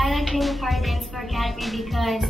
I like being a part of Dance Floor Academy because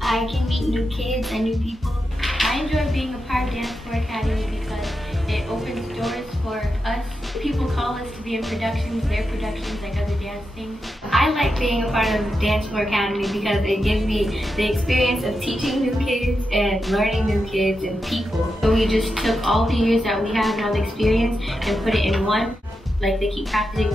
I can meet new kids and new people. I enjoy being a part of Dance Floor Academy because it opens doors for us. People call us to be in productions, their productions, like other dance things. I like being a part of Dance Floor Academy because it gives me the experience of teaching new kids and learning new kids and people. So we just took all the years that we have now the experience and put it in one. Like they keep practicing,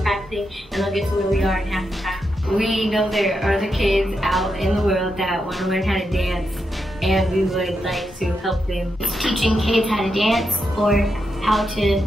practicing, and they'll get to where we are in half the time. We know there are other kids out in the world that want to learn how to dance and we would like to help them. It's teaching kids how to dance or how to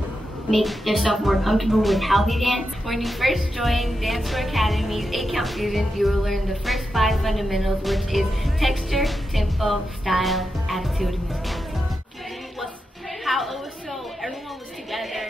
make yourself more comfortable with how they dance. When you first join Dance Floor Academy's 8 Count Fusion, you will learn the first five fundamentals, which is texture, tempo, style, attitude, and musicality. How it was so everyone was together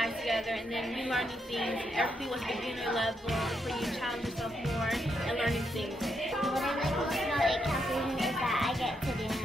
and everyone was nice together and then we learning things. Everything was beginner level for you to challenge yourself more and learning things. What I like most about 8 Count Fusion is that I get to dance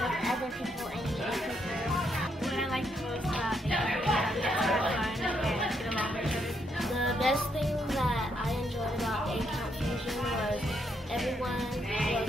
with other people and meet new people. What I like most about 8 Count Fusion is that and get along with others. The best thing that I enjoyed about 8 Count Fusion was everyone was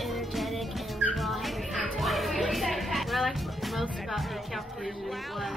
energetic and we were all having fun together. What I liked most about 8 Count Fusion was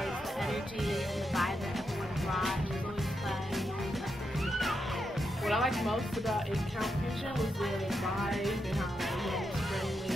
liked most about 8 Count Fusion was the vibe and how everyone was friendly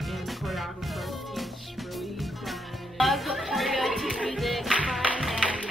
and the choreographers each really fun. I love the choreo to music, fun, and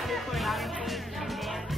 other choreographers and dance.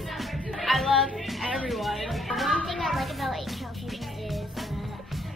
I love everyone. One thing I like about 8 Count Fusion is that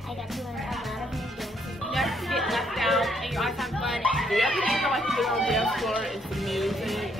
I got to learn a lot of new dances. You never get left out, and you always have fun. The other thing I like to do on the dance floor is the music,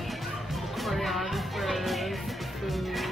the choreographers, the food,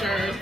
about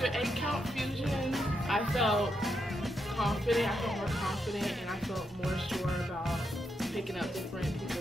the 8 Count Fusion, I felt confident, I felt more confident, and I felt more sure about picking up different people's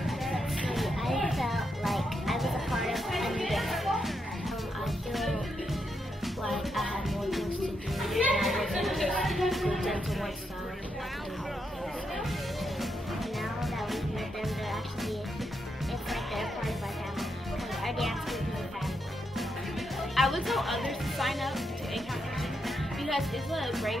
would tell others to sign up to 8 Count Fusion because it's a great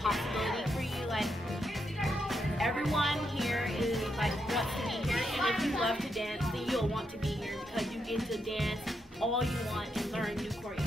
possibility for you. Like, everyone here is like wants to be here, and if you love to dance, then you'll want to be here because you get to dance all you want and learn new choreo.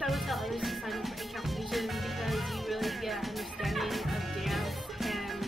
I would tell others to sign up for 8 Count Fusion because you really get an understanding of dance and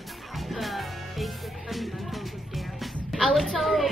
the basic fundamentals of dance. I would tell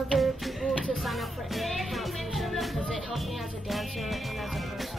other people to sign up for 8 Count Fusion because it helped me as a dancer and as a person.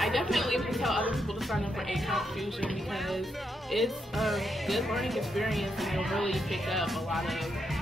I definitely would tell other people to sign up for 8 Count Fusion because it's a good learning experience and you'll really pick up a lot of